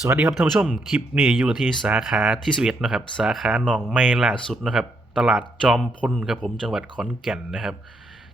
สวัสดีครับท่านผู้ชม คลิปนี้อยู่ที่สาขาที่11นะครับ สาขาหนองไม่ล่าสุดนะครับ ตลาดจอมพลครับผมจังหวัดขอนแก่นนะครับ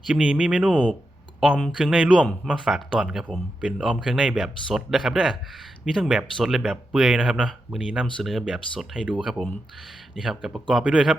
คลิปนี้มีเมนูออมเครื่องในร่วมมาฝากตอนครับผมเป็นออมเครื่องในแบบสดนะครับเด้อมีทั้งแบบสดและแบบเปื่อยนะครับเนาะมือนี้นำเสนอแบบสดให้ดูครับผมนี่ครับกับประกอบไปด้วยครับ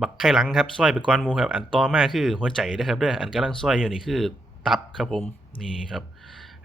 บักไข่หลังครับซอยไปก้อนมูครับ อันต่อมาคือหัวใจนะครับเด้ออันกำลังซอยอยู่นี่คือตับครับผมนี่ครับ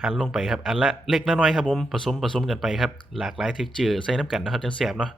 หันลงไปครับ อันละเล็กน้อยครับผม ผสมผสมกันไปครับ หลากหลายเท็กเจอร์ใส่น้ำกันนะครับจังแสบเนาะ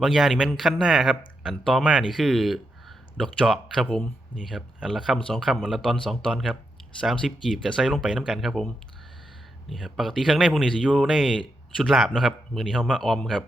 บางยานี่มันขั้นหน้าครับ อันต่อมานี่คือ ดอกจอกครับผม นี่ครับ อันละคำสองคำอันละตอนสองตอนครับสามสิบกีบกับใส่ลงไปน้ำกันครับผม นี่ครับ ปกติเครื่องในพวกนี้สิอยู่ในชุดลาบนะครับ มือนี้เขามาออมครับ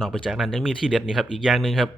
นอกไปจากนั้นยังมีที่เด็ดนี่ครับ อีกอย่างหนึ่งครับ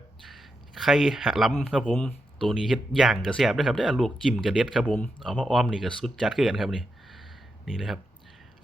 ไข่หะล้ำครับผม ตัวนี้เฮ็ดย่างกับแสบด้วยครับได้อลวกจิ้มกับเด็ดครับผม เอามาออมนี่ก็สุดจัดเกินครับนี่ นี่เลยครับ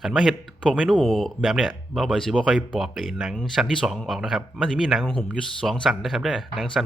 ขันมาเห็ดพวกเมนูแบบเนี้ยบ่าบ่อยสิบ่ค่อยปอกไอ้หนังชั้นที่สองออกนะครับ มันสิมีหนังของผมอยู่สองสันนะครับเด้หนังสัน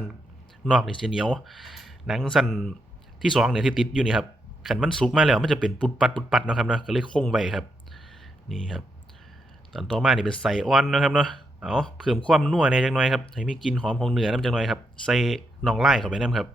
นอกนี่จะเหนียว หนังสันที่สองเนี่ยที่ติดอยู่นี่ครับขันมันสุกมาแล้วมันจะเป็นปุดปัดปุดปัดนะครับเนาะก็เลยคงไว้ครับ นี่ครับตอนต่อมาเนี่เป็นใส่อ่อนนะครับเนาะเอาเพิ่มความนัวแน่จังหน่อยครับให้มีกลิ่นหอมของเนื้อน้ำจังหน่อยครับใส่น่องไล่เข้าไปน้ำครับ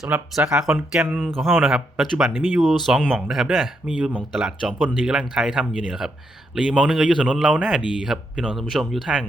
สำหรับสาขาคอนแกนของเฮานะครับ ปัจจุบันนี้มีอยู่2หม่องนะครับเด้อมีอยู่หม่องตลาดจอมพลที่กำลังไทยทำอยู่นี่แหละครับแล้วอีกหม่องหนึงก็อยู่ถนนเราหน้าดีครับพี่น้องท่านผู้ชมอยู่ทาง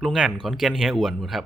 โรงงานขอนแกนแฮอ้วนหมดครับ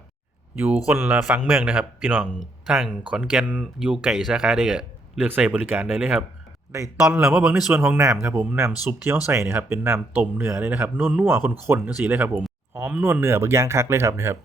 อยู่คนละฝั่งเมืองนะครับ พี่น้องทางขอนแกนอยู่ไก่สาขาได้ก็เลือกใส่บริการได้เลยครับได้ตอนแล้วมาบิ่งในส่วนของน้ำครับผมน้ำซุปที่เขาใส่เนี่ยครับเป็นน้ำต้มเนื้อเลยนะครับนัวๆข้นๆจังซี่เลยครับผมหอมนวลเนื้อบักอย่างคักเลยครับนะครับ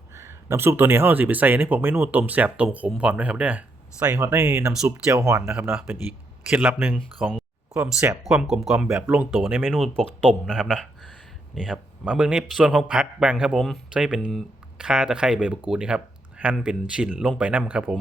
น้ำซุปตัวนี้เขาสิไปใส่ในพวกเมนูต้มแซ่บต้มขมพร้อมนะครับเด้อ ใส่ฮอตในน้ำซุปเจียวฮอนนะครับเนาะเป็นอีกเคล็ดลับหนึ่งของความแซ่บความกลมกล่อมแบบลงโตในเมนูพวกต้มนะครับนะนี่ครับมาเบิ่งในส่วนของผักบ้างครับผมใส่เป็นข่าตะไคร้ใบมะกรูดนี่ครับหั่นเป็นชิ้นลงไปน้ำครับผม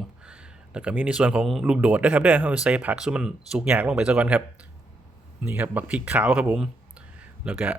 แล้วก็มีในส่วนของลูกโดดด้วยครับเด้อเขาใส่ผักซุปมันสุกยากลงไปซะก่อนครับนี่ครับบักพริกขาวครับผม แล้วก็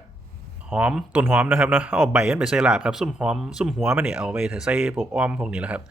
หอมต้นหอมนะครับเนาะเอาใบมันไปใส่ลาบครับซุ่มหอมซุ่มหัวมันเนี่ยเอาไปใส่พวกอ้อมพวกนี้แหละครับ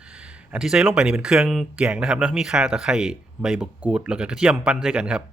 อันที่ใส่ลงไปนี่เป็นเครื่องแกงนะครับเนาะมีข่าตะไคร้ใบบักกูดแล้วก็กระเทียมปั้นใส่กันครับ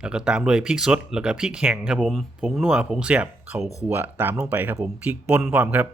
แล้วก็ตามด้วยพริกสดแล้วก็พริกแห้งครับผมผงนัวผงแซ่บเข่าขัวตามลงไปครับผมพริกป่นพร้อมครับ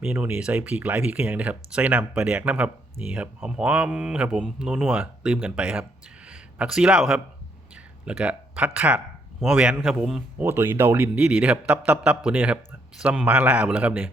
เมนูนี้ใส่พริกหลายพริกขึ้นอย่างนี้ครับใส่น้ำปลาแดกน้ำครับนี่ครับหอมๆครับผมนัวๆตื่มกันไปครับ ผักซีเล้าครับ แล้วก็ผักขาดหัวแหวนครับผมโอ้ตัวนี้เดาลินดีดีนะครับ ตับตับตับตัวนี้ครับซัมมาลาหมดแล้วครับเนี่ย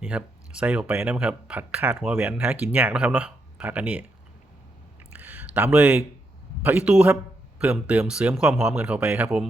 นี่ครับ ใส่เข้าไปนะครับ ผักคาดหัวแหวนหากินยากนะครับเนาะผักอันนี้ ตามด้วยผักอีตูครับ เพิ่มเติมเสริมความหอมกันเข้าไปครับผม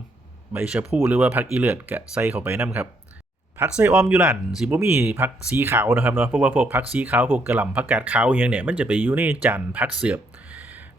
ใบชะพูหรือว่าผักอีเลือดก็ใส่เข้าไปน้ำครับผักไส้ออมยูรันสิบ่มีผักสีขาวนะครับเนาะเพราะว่าพวกผักสีขาวพวกกระหล่ำผักกาดขาวอย่างเนี่ยมันจะไปอยู่ในจานผักเสือบ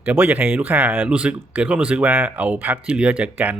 ก็บ่อยากให้ลูกค้ารู้สึกเกิดความรู้สึกว่าเอาผักที่เหลือจากการ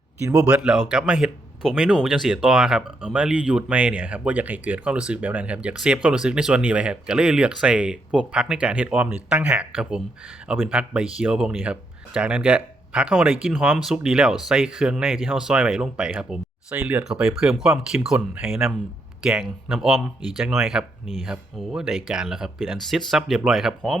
กินบ่เบิดแล้วกลับมาเฮ็ด วกเมนูมันจังซี่ต่อครับเอามารียูดใหม่เนี่ยครับบ่อยากให้เกิดความรู้สึกแบบนั้นครับอยากเซฟความรู้สึกในส่วนนี้ไว้ครับก็เลยเลือกใส่พวกผักในการเฮ็ดออมนี่ตั้งหากครับผมเอาเป็นผักใบเขียวพวกนี้ครับจากนั้นก็ผักเฮาได้กินหอมสุกดีแล้วใส่เครื่องในที่เฮาซอยไว้ลงไปครับผมใส่เลือดเข้าไปเพิ่มความเข้มข้นให้น้ำแกงน้ำอ้อมอีกจักหน่อยครับนี่ครับโอ้ได้การแล้วครับเป็นอันเสร็จสับเรียบร้อยครับหอม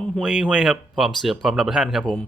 ห่วยๆครับพร้อมเสิร์ฟพร้อมรับประทานครับผม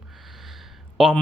ออม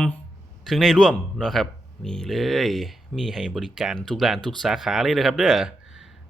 เครื่องในร่วมนะครับ นี่เลย มีให้บริการทุกร้านทุกสาขาเลยเลยครับ เด้อ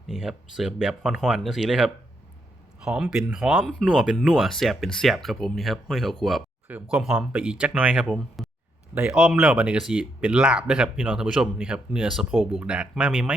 นี่ครับเสิร์ฟแบบฮ้อนๆจังสีเลยครับหอมเป็นหอมนัวเป็นนัวแสบเป็นแสบครับผมนี่ครับห้อยเขาขวบเพิ่มความหอมไปอีกจักหน่อยครับผมได้อ้อมแล้วบัดนี้ก็สิเป็นลาบด้วยครับพี่น้องท่านผู้ชมนี่ครับเนื้อสะโพกบุกดาดมามีไหม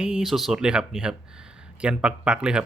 สดๆเลยครับนี่ครับแกนปักๆเลยครับ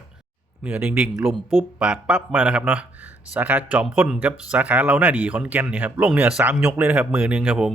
เนื้อเด้งๆลมปุ๊บปาดปั๊บมานะครับเนาะสาขาจอมพ่นกับสาขาเราหน้าดีขอนแก่นนี่ครับลงเนื้อสามยกเลยนะครับมือหนึ่งครับผม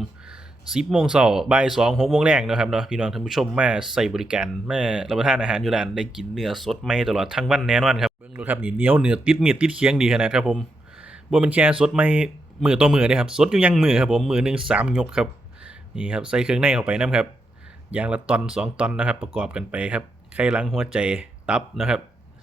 สิบโมงเช้าบ่ายสองหกโมงแรกนะครับเนาะพี่น้องท่านผู้ชมมาใส่บริการมารับประทานอาหารอยู่ร้านได้กินเนื้อสดใหม่ตลอดทั้งวันแน่นอนครับเบิ่งดูครับนี่เนียวเนื้อติดมีดติดเคียงดีขนาดครับผมบ่เป็นแค่สดใหม่มือต่อมือเด้ครับสดอยู่ยังมือครับผมมือหนึ่งสามยกครับนี่ครับใส่เครื่องในเข้าไปน้ำครับยางละตอนสองตอนนะครับ ประกอบกันไปครับไข่หลังหัวใจตับนะครับ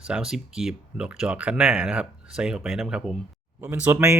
สามสิบกีบดอกจอกคันหน้านะครับ ใส่เข้าไปน้ำครับผมว่าเป็นสดไม่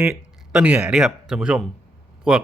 ตะเหนือเดิครับท่านผู้ชม พวก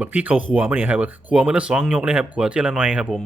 บักพี่เขาครัวมาเนี่ยครับครัวมือละสองยกเลยครับครัวเทียละน่อยครับผม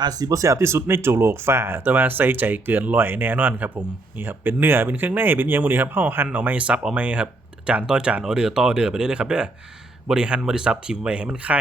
อาจสิบ่แซ่บที่สุดในโจโลกฟ้า แต่ว่าใส่ใจเกินร้อยแน่นอนครับผมนี่ครับเป็นเนื้อเป็นเครื่องในเป็นยังมดนี่ครับเฮาหั่นเอาไม่ซับเอาไม่ครับจานต่อจานออเดอร์ต่อออเดอร์ไปได้เลยครับเด้อบริหั่นบริซับทิมไว้ให้มันไข่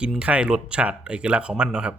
กินไข่รสชาติเอกลักษณ์ของมันเนาะครับ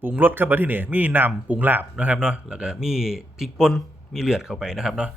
ปรุงรสครับมาที่นี่มีน้ำปรุงลาบนะครับเนาะแล้วก็มีพริกป่นมีเลือดเข้าไปนะครับเนาะ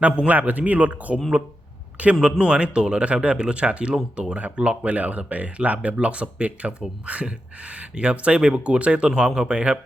น้ำปรุงลาบก็จะมีรสขมรส เข้มรสนัวในตัวแล้วนะครับ ได้เป็นรสชาติที่ลงตัวนะครับ ล็อกไว้แล้วต่อไปลาบแบบล็อกสเปกครับผม นี่ครับใส่ใบมะกรูดใส่ต้นหอมเข้าไปครับ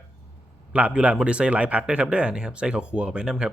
ลาบอยู่ร้านบไดิใส่หลายผักด้ครับเด้นี่ครับใส่ข้าวคั่วเข้าไปน้ำครับ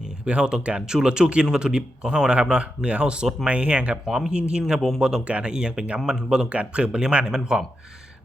นี่เพื่อเฮาต้องการชูรสชูกินวัตถุดิบของเฮานะครับเนาะเนื้อเฮาสดใหม่แห้งครับหอมหินหินครับผมบ่ต้องการให้อีหยังไปง้ำมันบ่ต้องการเพิ่มปริมาณให้มันพร้อม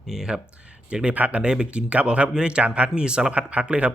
นี่ครับอยากได้พักกันได้ไปกินกับเอาครับอยู่ในจานพักมีสารพัดพักเลยครับ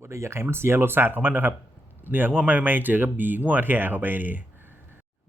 บ่ได้อยากให้มันเสียรสชาติของมันนะครับ เนื้องัวไม่ไม่เจอกับบีงัวแท้เข้าไปนี่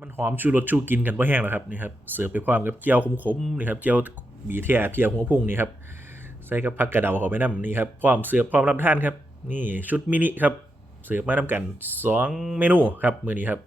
มันหอมชูรสชูกินกันบ่แห้งแล้วครับนี่ครับเสิร์ฟไปพร้อมกับเจียวขมๆนี่ครับเจียวบีแท้เพียวหัวพุ่งนี่ครับใส่กับผักกระเดาเข้าไปน้ำนี่ครับพร้อมเสิร์ฟพร้อมรับประทานครับ นี่ชุดมินิครับเสิร์ฟมาทำกันสองเมนูครับมื้อนี้ครับ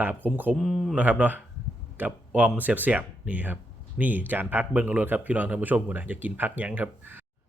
ลาบขมๆนะครับเนาะกับออมเสียบๆนี่ครับนี่จานพักเบิ้งเอาเลยครับพี่น้องท่านผู้ชมนะอยากกินพักยังครับ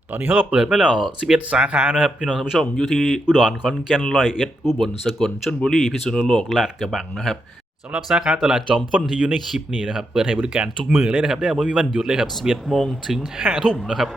ตอนนี้เขาก็เปิดไปแล้ว 11 สาขานะครับ พี่น้องท่านผู้ชมอยู่ที่อุดรขอนแก่นร้อยเอ็ดอุบลสกลชลบุรีพิษณุโลกลาดกระบังนะครับสำหรับสาขาตลาดจอมพ่นที่อยู่ในคลิปนี้นะครับ เปิดให้บริการทุกมือเลยนะครับ ได้ไม่มีวันหยุดเลยครับ11โมงถึง 5 ทุ่มนะครับ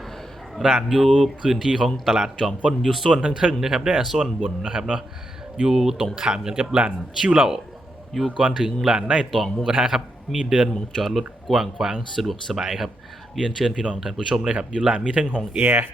ร้านอยู่พื้นที่ของตลาดจอมพ่นอยู่โซนทั้งเทิงนะครับ ได้โซนบนนะครับเนาะอยู่ตรงข้ามกันกับร้านชิวเหล่า อยู่ก่อนถึงร้านได้ตองหมูกระทะครับมีเดินหมองจอดรถกว้างขวางสะดวกสบายครับเรียนเชิญพี่น้องท่านผู้ชมเลยครับอยู่ร้านมีทั้งห้องแอร์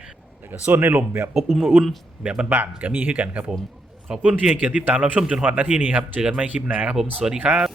แล้วก็โซนในลมแบบอบอุ่นอุ่นแบบบ้านๆก็มีขึ้นกันครับผมขอบคุณที่ให้เกียรติติดตามรับชมจนฮอดนาที่นี้ครับเจอกันใหม่คลิปหน้าครับผมสวัสดีครับ